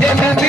ਜੇ ਮੈਂ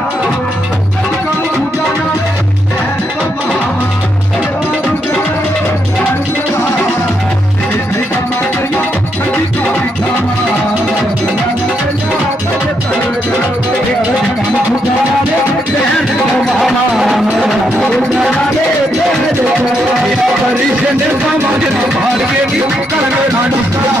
ਪਰਿਸ਼ਨੇ ਸਮਾਜ ਨਾ ਭਾਲ ਕੇ ਨੀ ਕਰ ਮੇਰਾ ਨਿਕਾਲ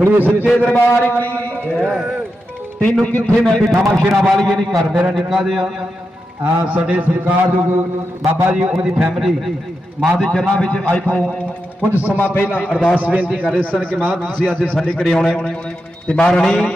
ਬੜੀ ਸੱਚੇ ਦਰਬਾਰ ਕੀ ਤੈਨੂੰ ਕਿੱਥੇ ਮੈਂ ਬਿਠਾਵਾਂ ਸ਼ੇਰਾਂ ਵਾਲੀਏ ਨਹੀਂ ਕਰ ਮੇਰਾ ਨਿੱਕਾ ਜਿਹਾ। ਆ ਸਾਡੇ ਸਰਕਾਰਯੋਗ ਬਾਬਾ ਜੀ, ਉਹਨਾਂ ਦੀ ਫੈਮਿਲੀ ਮਾਂ ਦੇ ਚਰਨਾਂ ਵਿੱਚ ਅੱਜ ਤੋਂ ਕੁਝ ਸਮਾਂ ਪਹਿਲਾਂ ਅਰਦਾਸ ਬੇਨਤੀ ਕਰ ਰਹੇ ਸਨ ਕਿ ਮਾਂ, ਤੁਸੀਂ ਅੱਜ ਸਾਡੇ ਘਰੇ ਆਉਣਾ ਤੇ ਮਹਾਰਾਣੀ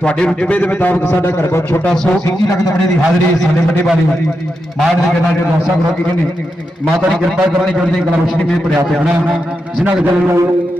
ਤੁਹਾਡੇ ਰੁਤਬੇ ਦੇ ਮੁਤਾਬਕ ਸਾਡਾ ਘਰ ਬਹੁਤ ਛੋਟਾ, ਸੋ 21 ਲੱਖ ਤਬੜੇ ਦੀ ਹਾਜ਼ਰੀ ਸਾਡੇ ਵੱਡੇ ਵਾਲੀ। ਮਾਂ ਦੇ ਕਹਿੰਦਾ ਕਿ ਦੋਸਤਾਂ ਕਰੋ ਕਿ ਕਹਿੰਦੇ ਮਾਤਾ ਦੀ ਕਿਰਪਾ ਕਰਨੀ ਚਾਹੁੰਦੇ ਕਲਾ ਮੁਸ਼ਕਿਲ ਤੇ ਭਰਿਆ ਪਿਆ ਨਾ ਜਿਨ੍ਹਾਂ ਦੇ ਦਿਲ ਨੂੰ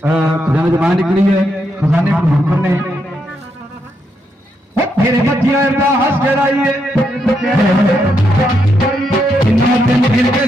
ਖਜ਼ਾਨਾ ਜਮਾ ਨਿਕਲੀ ਹੈ, ਖਜ਼ਾਨੇ ਭਰਪੂਰ ਨੇ ਉਹ ਤੇਰੇ ਬੱਚਿਆਂ ਦਾ ਹੱਸ ਜੜਾਈਏ ਕਿੰਨਾ ਦਿਨ ਗਿਰ ਕੇ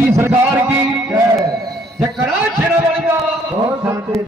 की सरकार की जय जय